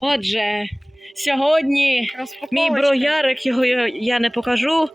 Отже, сьогодні мій броярик, його я, не покажу.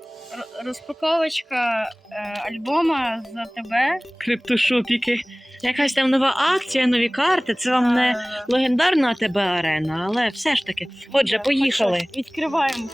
розпаковочка е, альбома за тебе. Криптошопіки. Якась там нова акція, нові карти. Це вам не Е, легендарна АТБ арена, але все ж таки. Отже, так, поїхали. Відкриваємо.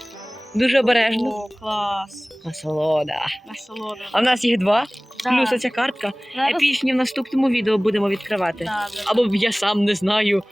Дуже обережно. О, клас. Насолода. Насолода. А в нас їх два. Да. Плюс оця картка. Зараз- Епічні в наступному відео будемо відкривати. Да, да. Або я сам не знаю.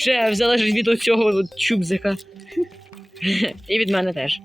Вже залежить від цього чубзика. І від мене теж.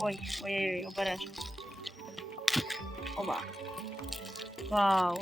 Ой, ой, ой, обережно. Оба. Вау.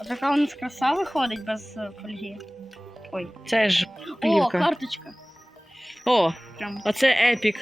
А така у нас краса виходить без е, фольги. Ой. Це ж О, карточка. О, Прям а це епік.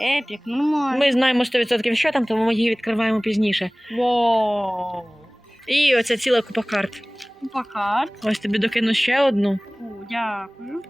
епік, нормально. Ми знаємо 100% що там, тому ми її відкриваємо пізніше. Вау. І оця ціла купа карт. Купа карт. Ось тобі докину ще одну. О, дякую.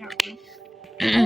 Дякую.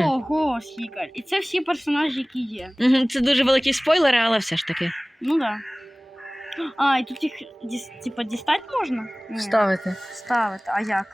Ого, скільки. І це всі персонажі, які є. Мгм, Це дуже великі спойлери, але все ж таки. Ну да. А, і тут їх діс, типа дістати можна? Ні. Ставити. Ставити. А як?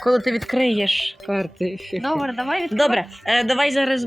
Коли ти відкриєш карти. Добре, давай відкривай. Добре, е, давай зараз.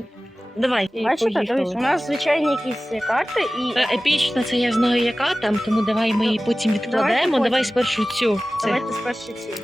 Давай. Бачите, дивись, у нас звичайні якісь карти і. Е, Епічна, це я знаю, яка там, тому давай ми її потім відкладемо. потім. Давай спершу цю. Це. Давайте спершу ці.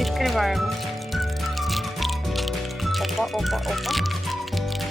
Відкриваємо. Опа, опа, опа.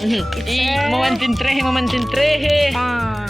Мгм. І І момент інтриги, момент інтриги. Пам.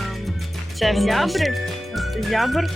Це в нас Зябри. Зябр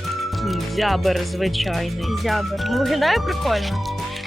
зябер звичайний. зябр. Ну, виглядає прикольно.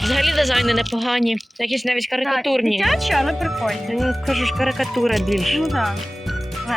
Взагалі дизайни непогані, якісь навіть карикатурні. Так, дитячі, але прикольні. Ну, кажу ж, карикатура більш. Ну так.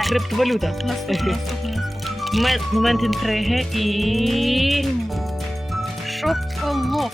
Криптовалюта. Наступний, наступний, наступний. Ме- Момент інтриги і Шоколад.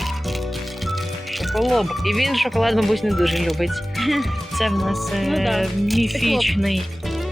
шоколад. І він шоколад, мабуть, не дуже любить. Це в нас е, Ну да. міфічний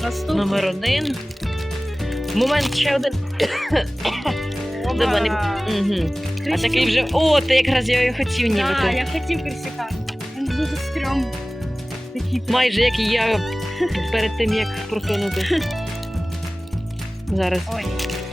Наступний. номер один. Момент ще один. Мене. Угу. А такий вже. О, ти якраз я його хотів нібито. я хотів крисюка. Він дуже. Такий прям. Майже як і я перед тим, як просунути. Зараз. Ой.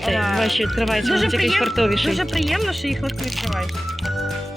Цей, Ура. давай ще відкривається, Дуже він якийсь фартовіший. Дуже приємно, що їх легко відкривають.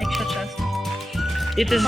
Якщо чесно. І ти з-.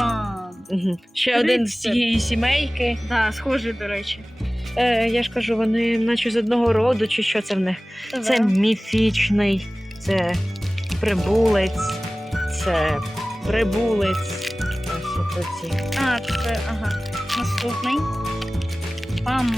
Мгм. Ще один з Тридцять. цієї сімейки. Да, схожий, до речі. Е, я ж кажу, вони наче з одного роду, чи що це в них? Це міфічний, це прибулець, це прибулець. А, це, ага. Наступний. Пам.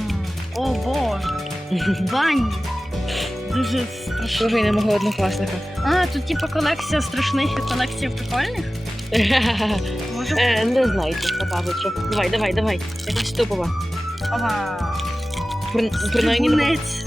О, боже. Бані. Дуже страшно. Схожий на мого однокласника. А, тут типу колекція страшних і колекція прикольних. Може. Е, не знаю, чесно кажучи. Давай, давай, давай. Якась топова. Ова. При- Принаймні Трибунець.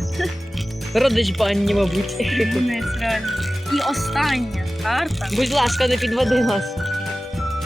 родич банні, мабуть. Трибунець, реально. І остання карта. Будь ласка, не підведи нас.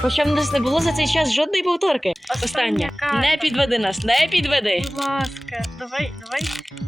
Хоча в нас не було за цей час жодної повторки. Остання. карта. Не підведи нас, не підведи. Будь ласка, давай, давай.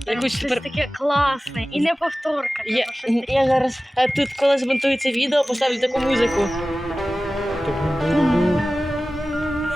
Якусь щось тепер- таке класне. І не повторка. Я, треба щось таке. я зараз е, тут, коли змонтується відео, поставлю таку музику.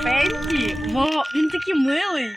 Фенді? Вау, він такий милий.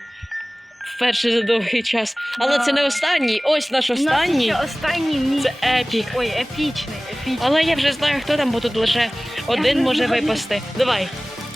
Вперше за довгий час. Але Да. це не останній. Ось наш У нас останній. ще останній мій. Це епік. Ой, епічний, епічний. Але я вже знаю, хто там, бо тут лише один не може знаю. випасти. Давай.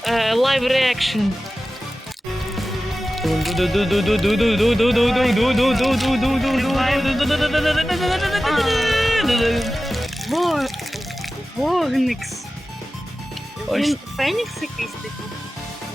Е, Live reaction. Во... Вогникс. Ось. Він Фенікс якийсь такий.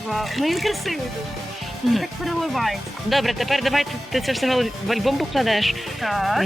Вау. Ну він красивий дуже. Мгм. Так переливається. Добре, тепер давай ти, ти це все в- альбом покладеш. Так.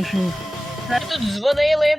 Ми тут дзвонили.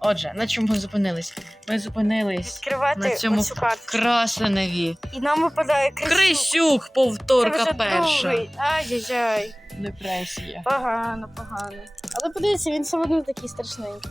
Отже, на чому ми зупинились? Ми зупинились Відкривати на цьому оцю карту. красеневі. І нам випадає крисюк. Крисюк, Це повторка вже перша. другий. Ай-яй-яй. Депресія. Погано, погано. Але подивіться, він все одно такий страшненький.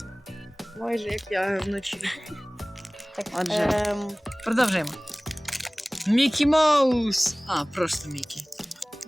Майже як я вночі. Так, Отже. ем, Продовжуємо. Мікі Маус. А, просто Мікі.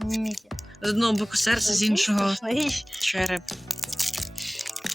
Мікі. З одного боку серце, з іншого череп.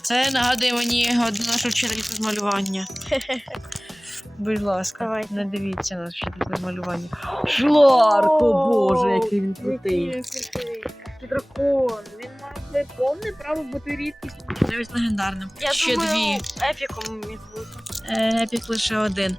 Це нагадує мені одну нашу вчительку з малювання. Будь ласка, Давайте. не дивіться на вчительку з малювання. Шларко, боже, який він Який крутий. він крутий. Дракон. Він має повне право бути рідкісним. Навіть легендарним. Я Ще думаю, дві. епіком міг бути. Е, Епік лише один.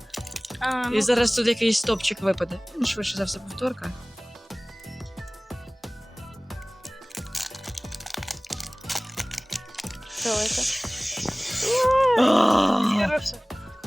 А, І зараз тут якийсь стопчик випаде. Ну, швидше за все, повторка.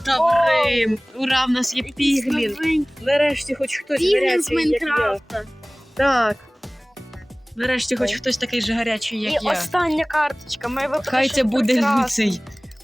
Добре! Ура, в нас є піглін! Нарешті хоч хтось Піглін з гарячий, як я. Майнкрафта. Так. Нарешті хоч Ой. хтось такий же гарячий, як І я. остання карточка. Хай щось це буде прекрасне.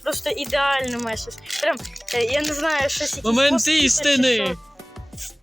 Просто ідеально має. Прям, е, я не знаю, щось якісь Момент москіти чи істини. що.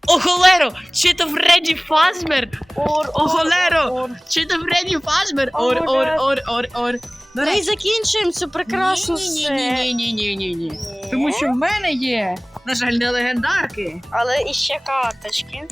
О, холеро! Чи то Фредді Фазмер? Ор, О, холеро! ор. Чи то Фредді Фазмер? Ор, ор, ор, ор, ор. До Ми речі, закінчуємо цю прекрасну серію. ні, ні, ні, ні, ні. Ні. Тому що в мене є, на жаль, не легендарки. Але іще карточки.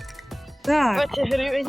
Так. 20 гривень.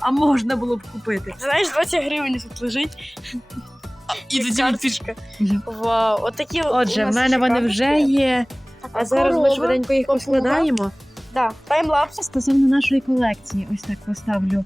А можна було б купити. Знаєш, 20 гривень тут лежить. І карточка. Вау, отакі у Отже, в мене вони вже є. А зараз ми швиденько їх поскладаємо. Да, таймлапс. Стосовно нашої колекції, ось так поставлю.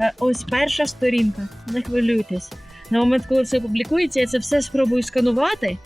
Е, Ось перша сторінка. Не хвилюйтесь. На момент, коли це опублікується, я це все спробую сканувати.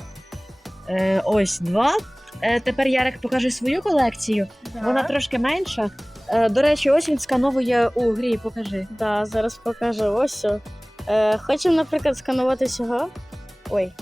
Е, ось два. Е, тепер Ярик покаже свою колекцію. Вона трошки менша. Е, до речі, ось він скановує у грі. Покажи. Да, зараз покажу. Ось. все. Е, хочемо, наприклад, сканувати цього. Ой,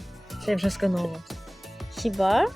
Це вже скановував. хіба?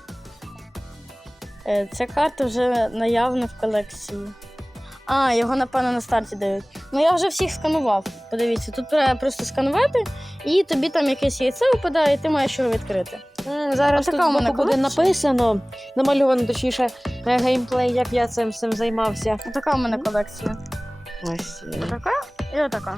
Е, ця карта вже наявна в колекції. А, його, напевно, на старті дають. Ну я вже всіх сканував. Подивіться, тут треба просто сканувати, і тобі там якесь яйце випадає, і ти маєш його відкрити. Зараз Отака тут у мене збоку буде колекція. написано, намальовано точніше е, геймплей, як я цим всім займався. Така у мене колекція. Ось. Отака і отака.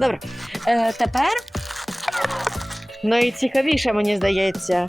Добре. Е, тепер найцікавіше, мені здається.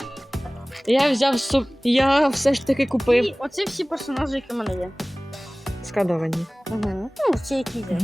Я взяв су... Я все ж таки купив І оці всі персонажі, які в мене є. скановані. Угу. Ну, ці, які є.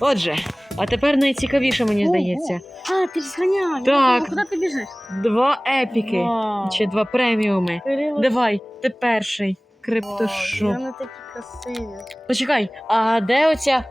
Отже, а тепер найцікавіше, мені Ого. здається. А, ти ж зганяв. Так. Куди ти біжиш? Два епіки Вау. чи два преміуми. Кирило, Давай, ти перший. Криптошоп. Вони такі красиві. Почекай, а де оця?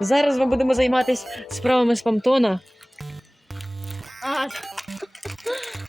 Зараз ми будемо займатися справами з Памтона. А,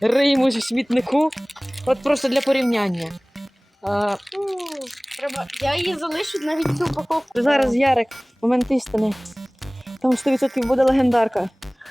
Риємось у смітнику. От просто для порівняння. А, треба. Я її залишу навіть цю упаковку. зараз Ярик, момент істини. Там 100% буде легендарка.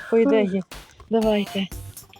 По ідеї. Давайте.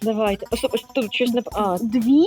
Давайте. О, стоп, ось тут щось не. А, Дві?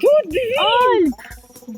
тут дві! Альп!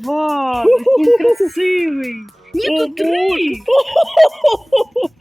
Вау, він красивий. Ні, тут три.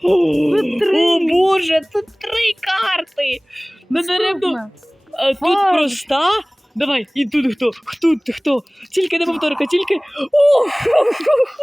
Тут три! О боже, тут три карти! Не даремно. А тут проста. Давай, і тут хто? Хто ти хто? Тільки не повторка, тільки.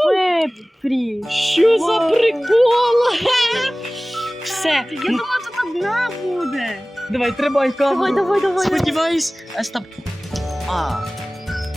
Пепрі. що за прикол? Все. Я думала, тут одна буде. Давай, тримай камеру. Давай, давай, давай. Сподіваюсь. А, стоп. А.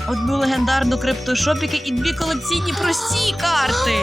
Одну легендарну криптошопіки і дві колекційні прості карти.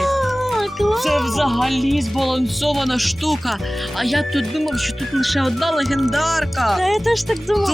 Це взагалі збалансована штука. А я тут думав, що тут лише одна легендарка. Та я теж так думала.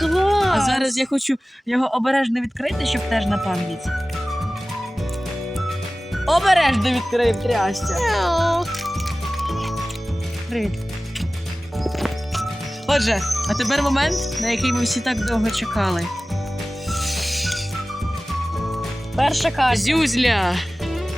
Клас. А зараз я хочу його обережно відкрити, щоб теж на пам'ять. Обережно відкрив трястя. Привіт. Отже, а тепер момент, на який ми всі так довго чекали. Перша карта. Зюзля.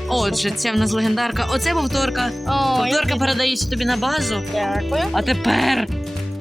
Отже, це в нас легендарка. Оце повторка. О, Повторка я- передається тобі на базу. Дякую. А тепер.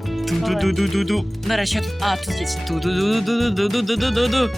Ду-ду-ду-ду-ду. До речі, тут- а, тут є. Ду-ду-ду-ду-ду-ду-ду-ду.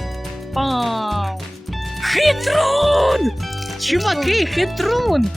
Пау. Хитрун! Чуваки, хитрун!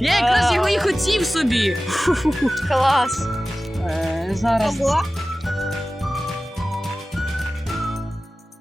Я якраз його і хотів собі. Клас. Е, зараз.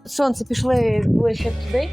Сонце пішли ближче туди.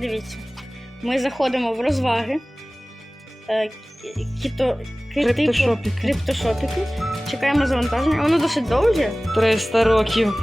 Дивіться. Ми заходимо в розваги. Е, Кіто... типу Криптошопіки. Криптошопіки. Чекаємо завантаження. Воно досить довге. 300 років.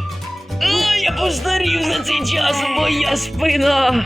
А, я постарів за цей час, моя спина.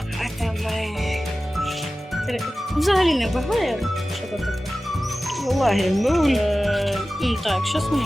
Три- Взагалі не багає. Лаги, ну. Е, ну так, що ми?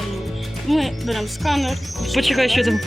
Ми беремо сканер. Почекай, що там?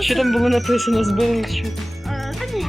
Що там було написано збили? Що? Е, та ні,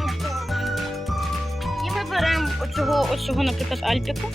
І ми беремо оцього, оцього, наприклад, альпіка.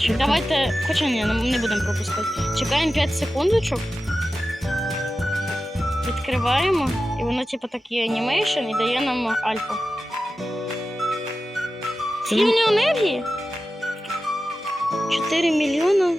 Чекай. Давайте, хоча ні, не не будемо пропускати. Чекаємо 5 секундочок. Відкриваємо, і воно, типу, такий анімейшн і дає нам альфа. Скільки в нього енергії? 4 мільйона?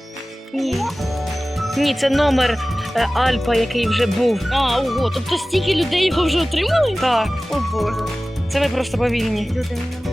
Ні. Ні, це номер е, Альпа, який вже був. А, ого, тобто стільки людей його вже отримали? Так, О боже. це ви просто повільні. Люди не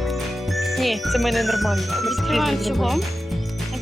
Ні, це мене нормально. Відкриваємо цього.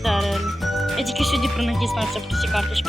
Так, реально. Я тільки сьогодні про них дізнався про ці карточки.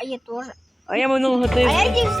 А я тоже. А я минулого А я тижня. не их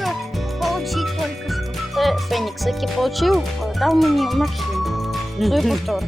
э, получить только что. Це Фенікс, який отримав, дав мені Максим. Той повтор.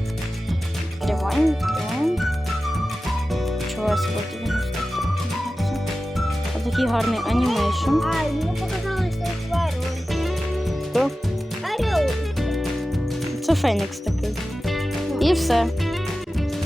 Відкриваємо, себе не встиг? Отакий гарний анімейшн. А, что это ворон. Кто? Орел. Це Фенікс такий. І все.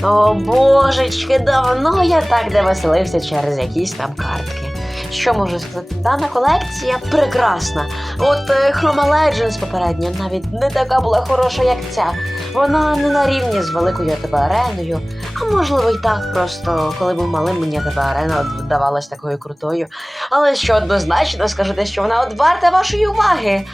О, божечки, давно я так не веселився через якісь там картки. Що можу сказати? Дана колекція прекрасна. От е, Chroma Legends попередня навіть не така була хороша, як ця. Вона не на рівні з великою АТБ ареною. А можливо, й так просто, коли був малим, мені АТБ арена от такою крутою. Але що однозначно скажу те, що вона от варта вашої уваги.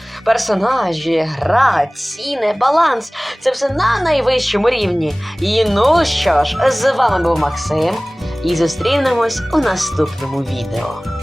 Персонажі, гра, ціни, баланс це все на найвищому рівні. І ну що ж, з вами був Максим, і зустрінемось у наступному відео.